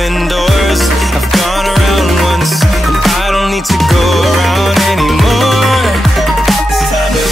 revolving doors. I've gone around once And I don't need to go around anymore. It's time to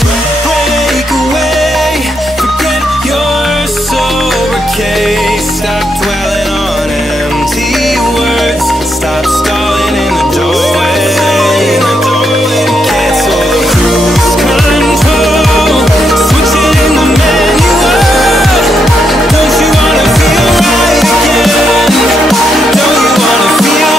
break away. Forget your sober case. Stop dwelling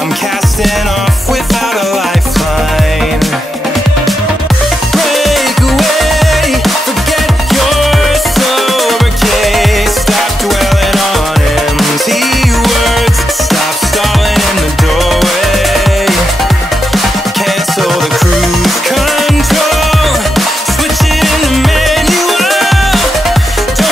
I'm casting off without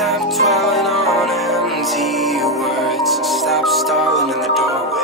Stop dwelling on empty words. Stop stalling in the doorway.